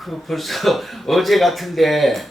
그 벌써 어제 같은데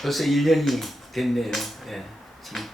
벌써 1년이 됐네요. 예. 지금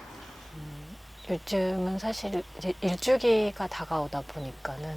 요즘은 사실 이제 일주기가 다가오다 보니까는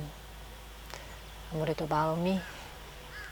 아무래도 마음이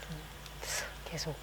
좀 계속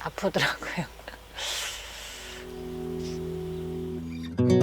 아프더라고요.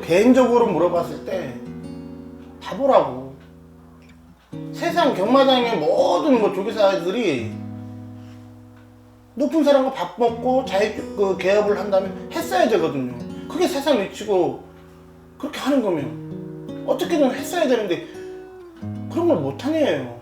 개인적으로 물어봤을 때 바보라고. 세상 경마장의 모든 뭐 조교사들이 높은 사람과 밥 먹고 자유 그 개업을 한다면 했어야 되거든요. 그게 세상 이치고 그렇게 하는 거면 어떻게든 했어야 되는데 그런 걸 못하네요.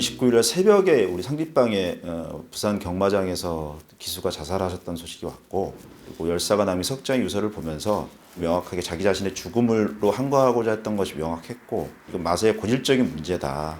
십일월 29일 새벽에 우리 상립방에 어, 부산 경마장에서 기수가 자살하셨던 소식이 왔고 그리고 열사가 남이 석장 유서를 보면서 명확하게 자기 자신의 죽음으로 항거하고자 했던 것이 명확했고 이건 마세의 고질적인 문제다.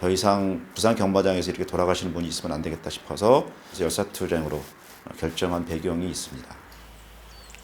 더 이상 부산 경마장에서 이렇게 돌아가시는 분이 있으면 안 되겠다 싶어서 열사투쟁으로 어, 결정한 배경이 있습니다.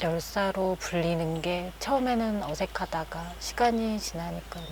열사로 불리는 게 처음에는 어색하다가 시간이 지나니까는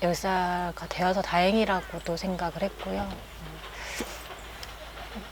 10살가 되어서 다행이라고도 생각을 했고요.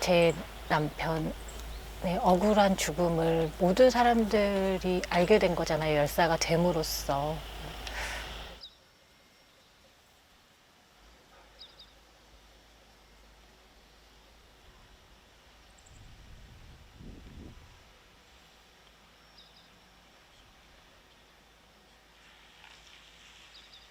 제 남편의 억울한 죽음을 모든 사람들이 알게 된 거잖아요. 열사가 됨으로써.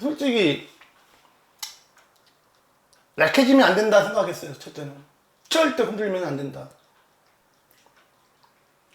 솔직히 약해지면 안 된다 생각했어요. 첫째는 절대 흔들리면 안 된다.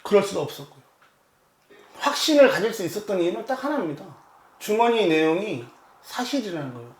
그럴 수도 없었고요. 확신을 가질 수 있었던 이유는 딱 하나입니다. 주머니 내용이 사실이라는 거예요.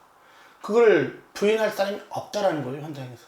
그걸 부인할 사람이 없다라는 거예요 현장에서.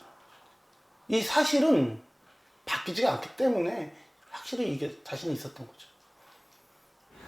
이 사실은 바뀌지가 않기 때문에 확실히 이게 자신이 있었던 거죠.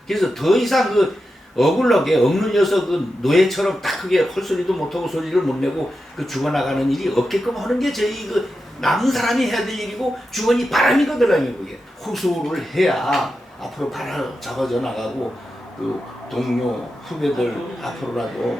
그래서 더 이상 그 억울하게 억눌 녀석 그 노예처럼 딱 크게 헐소리도 못하고 소리를 못 내고 그 죽어나가는 일이 없게끔 하는 게 저희 그 남은 사람이 해야 될 일이고 주머니 바람이거든요. 그게 호소를 해야 앞으로 바로 잡아져 나가고 그 동료 후배들 앞으로라도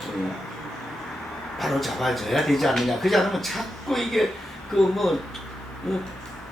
좀 바로 잡아줘야 되지 않느냐. 그지 않으면 자꾸 이게 그뭐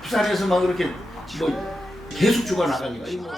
부산에서 막 그렇게 뭐 계속 죽어나가니까 이거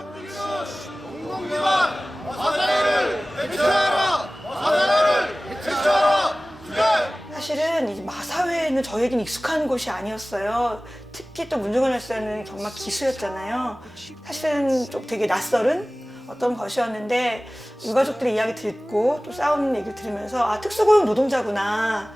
사실은 이 마사회는 저에게는 익숙한 곳이 아니었어요. 특히 또 문중원 열사는 경마 기수였잖아요. 사실은 좀 되게 낯설은 어떤 것이었는데 유가족들의 이야기 듣고 또 싸우는 얘기를 들으면서 아 특수고용 노동자구나.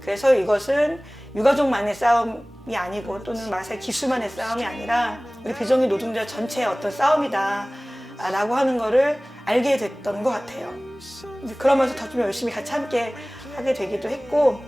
그래서 이것은 유가족만의 싸움이 아니고 또는 마사회 기수만의 싸움이 아니라 우리 비정규 노동자 전체의 어떤 싸움이다. 아, 라고 하는 거를 알게 됐던 것 같아요. 그러면서 더 좀 열심히 같이 함께 하게 되기도 했고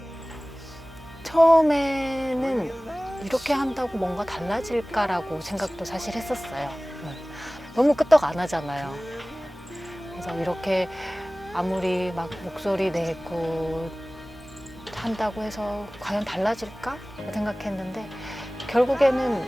처음에는 이렇게 한다고 뭔가 달라질까라고 생각도 사실 했었어요. 네. 너무 끄떡 안 하잖아요. 그래서 이렇게 아무리 막 목소리 내고 한다고 해서 과연 달라질까 생각했는데 결국에는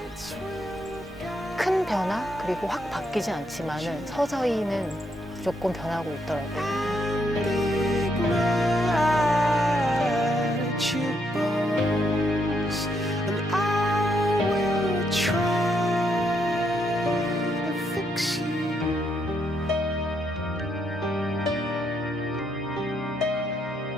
큰 변화 그리고 확 바뀌진 않지만은 서서히는 무 조건 변하고 있더라고요.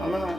아마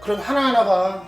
그런 하나하나가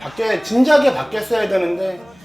바뀌어 진작에 바뀌었어야 되는데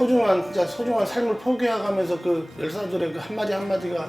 소중한 진짜 소중한 삶을 포기해가면서 그 열사들의 그 한마디 한마디가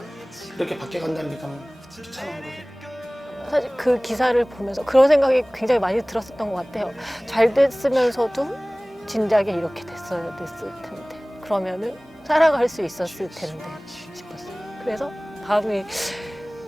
이렇게 바뀌어간다는 게 참 비참한 거죠. 사실 그 기사를 보면서 그런 생각이 굉장히 많이 들었었던 것 같아요. 잘 됐으면서도 진작에 이렇게 됐어야 됐을 텐데 그러면은 살아갈 수 있었을 텐데 싶었어요. 그래서 마음이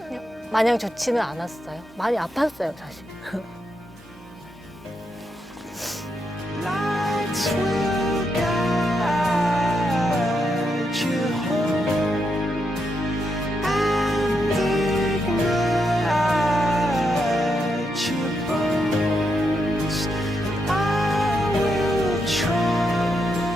그냥 마냥 좋지는 않았어요. 많이 아팠어요, 사실.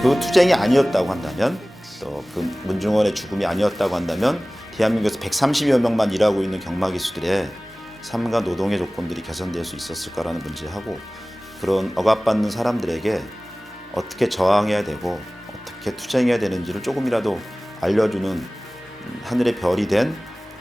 그 투쟁이 아니었다고 한다면 또 그 문중원의 죽음이 아니었다고 한다면 대한민국에서 130여 명만 일하고 있는 경마 기수들의 삶과 노동의 조건들이 개선될 수 있었을까라는 문제하고 그런 억압받는 사람들에게 어떻게 저항해야 되고 어떻게 투쟁해야 되는지를 조금이라도 알려주는 음, 하늘의 별이 된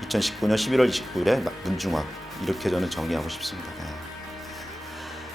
2019년 11월 29일에 문중화 이렇게 저는 정의하고 싶습니다. 네.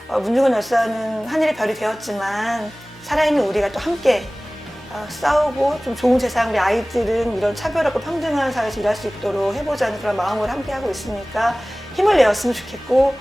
어, 문중원 열사는 하늘의 별이 되었지만 살아있는 우리가 또 함께 어, 싸우고 좀 좋은 세상 우리 아이들은 이런 차별하고 평등한 사회에서 일할 수 있도록 해보자는 그런 마음으로 함께 하고 있으니까 힘을 내었으면 좋겠고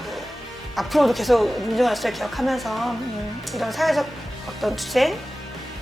앞으로도 계속 열사를 기억하면서 음, 이런 사회적 어떤 투쟁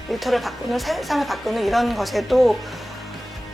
일터를 바꾸는 사- 삶을 바꾸는 이런 것에도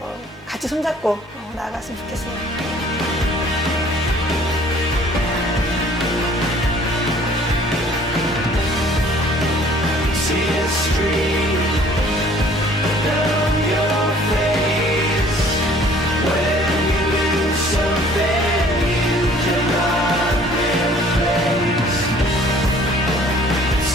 어, 같이 손잡고 어, 나아갔으면. Tears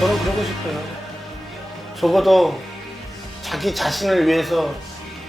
저는 그러고 싶어요. 적어도 자기 자신을 위해서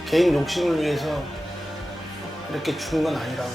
개인 욕심을 위해서 이렇게 죽은 건 아니라고.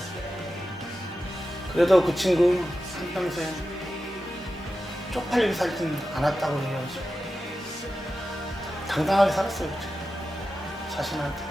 그래도 그 친구 한평생 쪽팔리게 살진 않았다고 싶어요. 당당하게 살았어요? 자신한테.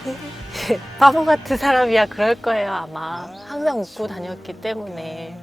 바보 같은 사람이야 그럴 거예요 아마 항상 웃고 다녔기 때문에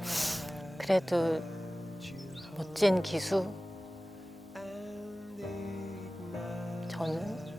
그래도 멋진 기수 저는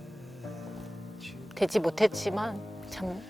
되지 못했지만 참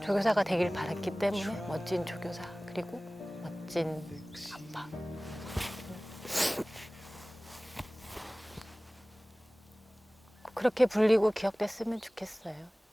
조교사가 되길 바랐기 때문에 멋진 조교사 그리고 멋진 아빠 그렇게 불리고 기억됐으면 좋겠어요.